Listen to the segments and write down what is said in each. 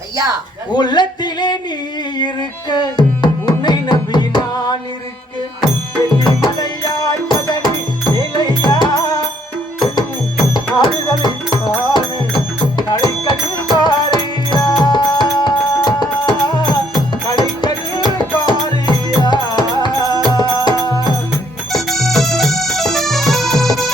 ஐயா. உள்ளத்திலே நீ இருக்க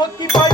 நோக்கி பாய்ந்து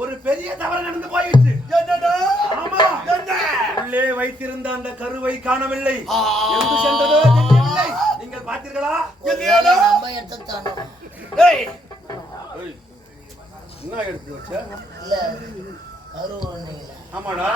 ஒரு பெரிய தவறு நடந்து போயிடுச்சு. ஆமா. உள்ளே வைத்திருந்த அந்த கருவை காணவில்லை. எங்கு சென்றதோ தெரியவில்லை. நீங்கள் பார்த்தீர்களா? நம்ம எடுத்துத்தானோ என்ன எடுத்து வச்ச? இல்ல கருவுன்னீங்களா ஆமாடா.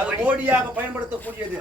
அது மோடியாக பயன்படுத்தக்கூடியது.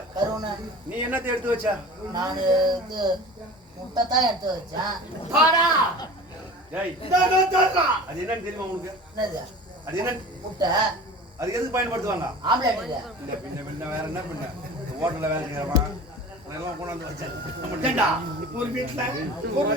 நீ என்னத்தை எடுத்து வச்ச? நான் முட்டை தான் எடுத்து வச்சேன். அது என்னன்னு தெரியுமா உனக்கு? அது என்ன? முட்டை. அது எதுக்கு பயன்படுத்துவாங்க? ஆம்லெட் இந்த பின்ன பின்ன வேற என்ன பின்ன? ஹோட்டல்ல வேலை செய்யறவன் கொண்டாந்து வச்சேன் ஒரு வீட்டுல ஒரு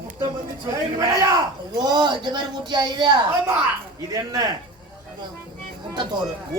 முட்டை வந்து ஐயோ இந்த மாதிரி முட்டியா இது ஆமா. இது என்ன?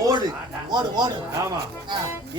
ஓடு. ஓடு ஓடு. ஆமா.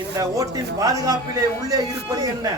இந்த ஓட்டின் பாதுகாப்பிலே உள்ளே இருப்பது என்ன?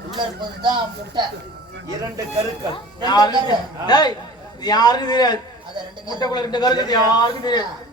உள்ள இருப்பது தான் முட்டை. இரண்டு கருக்கள். யாருக்கும் தெரியாது. முட்டைக்குள்ள ரெண்டு யாருக்கும் தெரியாது.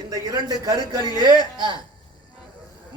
இந்த இரண்டு கருக்களிலே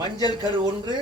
மஞ்சள் கரு ஒன்று.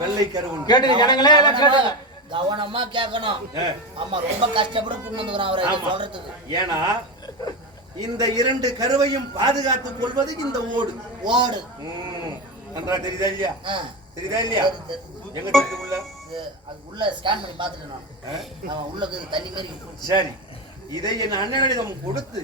வெள்ளை கரு ஒன்று. கேட்டு ஜனங்களே கவனமா கேட்கணும். ஆமா ரொம்ப கஷ்டப்பட்டு கொண்டு வந்துக்கிறோம் அவரை. சொல்றதுக்கு. ஏன்னா இந்த இரண்டு கருவையும் பாதுகாத்துக் கொள்வது இந்த ஓடு. ஓடு. நன்றா தெரியுதா இல்லையா? தெரியுதா இல்லையா. எங்க தெரியுது உள்ள? அது உள்ள ஸ்கேன் பண்ணி பார்த்துட்டு நான். உள்ள தண்ணி இருக்கு. சரி. இதை என் அண்ணனிடம் கொடுத்து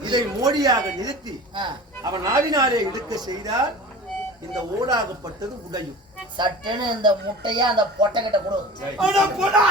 இதை மோடியாக நிறுத்தி அவன் நாவினாலே எடுக்க செய்தால் இந்த ஓடாகப்பட்டது உடையும். சட்டுன்னு இந்த முட்டைய அந்த பொட்டை கிட்ட கொடு அட போடா.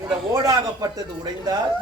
இந்த ஓடாகப்பட்டது உடைந்தால்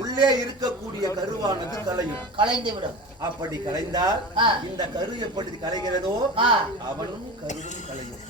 உள்ளே இருக்கக்கூடிய கருவானது கலையும் கலைந்து விடும். அப்படி கலைந்தால். இந்த கரு எப்படி கலைகிறதோ அவனும் கருவும் கலையும்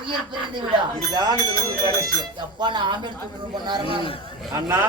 உயிர் பிரிந்து விடும். இதுதான் ரகசியம். நான் அண்ணா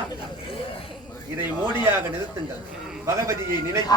இதை மோடியாக நிறுத்துங்கள். பகவதியை நினைத்து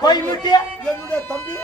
கோயம்புட்டு என்னுடைய தம்பி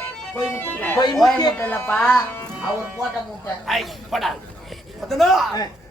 கோயம்புட்டுலப்பா அவர்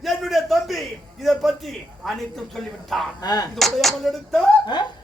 என்னுடைய தம்பி இதை பத்தி அனைத்தும் சொல்லிவிட்டான்.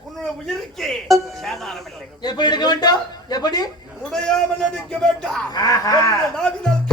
உன்னுடைய உயிருக்கு எப்படி? எடுக்க வேண்டும். வேண்டாம் நாவினால்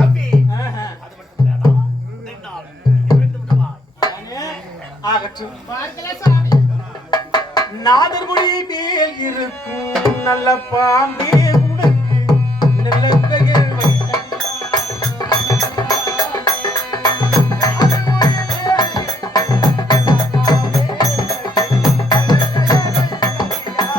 நாதர்குடி மேல் இருக்கும் நல்ல பாம்பே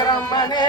ಬ್ರಹ್ಮನೇ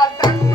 தன்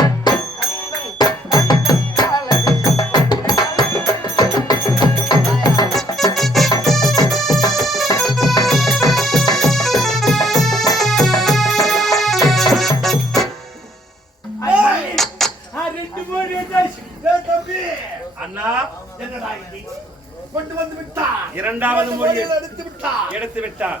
இரண்டாவது மொழியை மொழியில் எடுத்து விட்டார் எடுத்து விட்டார்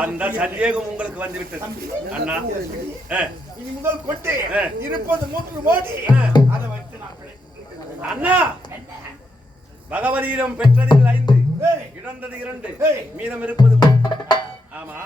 அந்த சந்தேகம் உங்களுக்கு வந்து விட்டது அண்ணா இனி முதல் கொண்டு. இருப்பது மூன்று மோடி. அதை வைத்து நான். அண்ணா பகவதியிடம் பெற்றதில் ஐந்து. இழந்தது இரண்டு. மீதம் இருப்பது. ஆமா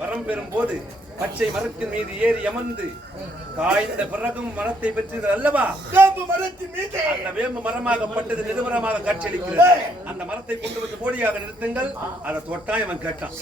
வரம் பெறும் போது பச்சை மரத்தின் மீது ஏறி அமர்ந்து காய்ந்த பிறகும் மரத்தை பெற்றது அல்லவா? வேம்பு மரத்தின் மீது. அந்த வேம்பு மரமாகப்பட்டது நிருபரமாக காட்சியளிக்கிறது. அந்த மரத்தை கொண்டு வந்து போடியாக நிறுத்துங்கள். அதை தொட்டா இவன் கேட்டான்.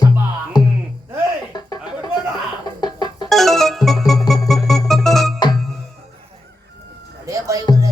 அப்படியே பயப்படுறாரு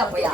தெவடியா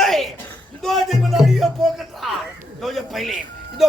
ஏய், இதோ அடிய போகின்றா. இதோ இதோ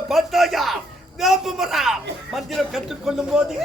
மரம் மந்திரம் கற்றுக்கொள்ளும் போது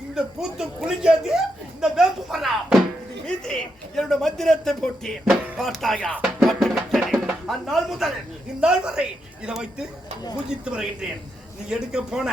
இந்த பூத்து குளிஞ்சது இந்த வேப்பு மரம் இது மீது என்னோட மந்திரத்தை போட்டு. பார்த்தாயா பட்டு விட்டது அந்நாள் முதல் இந்நாள் வரை இதை வைத்து பூஜித்து வருகின்றேன். நீ எடுக்க போன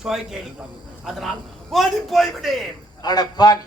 சுவாய்க்கேடி அதனால் ஓடி போய்விடேன் அட பாவி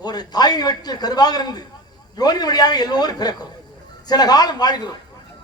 ஒரு தாயின் வெற்றில் கருவாக இருந்து யோனின் வழியாக எல்லோரும் பிறக்கிறோம் சில காலம் வாழ்கிறோம்.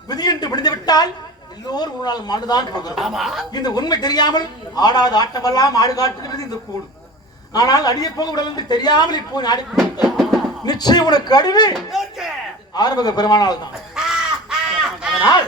விதி என்று விடுந்து விட்டால் எல்லோரும் ஒரு நாள் ஆமா. இந்த உண்மை தெரியாமல் ஆடாத ஆட்டமெல்லாம் ஆடு காட்டுகிறது இந்த கூடு ஆனால் அடிய போக விடல் என்று தெரியாமல் இப்போ ஆடி நிச்சயம் உனக்கு ஏற்க. ஆறுமுக பெருமானால் தான். அதனால்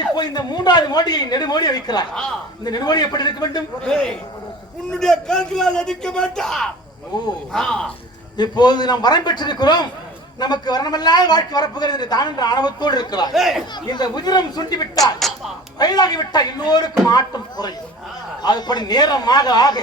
இப்போ இந்த மூன்றாவது மோடியை நெடுமோடியை வைக்கிறார். இந்த நெடுமோடி எப்படி இருக்க வேண்டும்? உன்னுடைய கால்களால் அடிக்க ஆ, இப்போது நாம் வரம் பெற்றிருக்கிறோம். நமக்கு வரணமில்லாத வாழ்க்கை வரப்போகிறது என்று தான் என்ற ஆணவத்தோடு இருக்கிறார். இந்த உதிரம் சுண்டி விட்டால் வயதாகி விட்டால் எல்லோருக்கும் ஆட்டம் குறையும். அதுபடி நேரமாக ஆக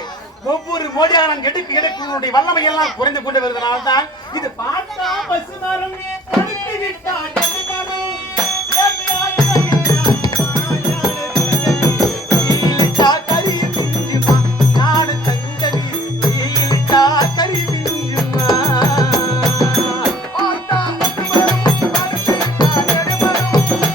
ஒவ்வொரு மோடியாக நான் எடுக்க எடுக்க வல்லமை எல்லாம் குறைந்து கொண்டு வருவதனால தான் இது பார்த்தா பசுமரம்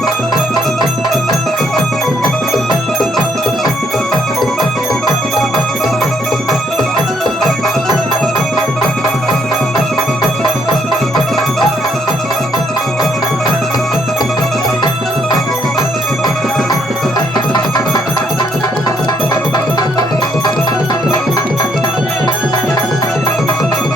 Música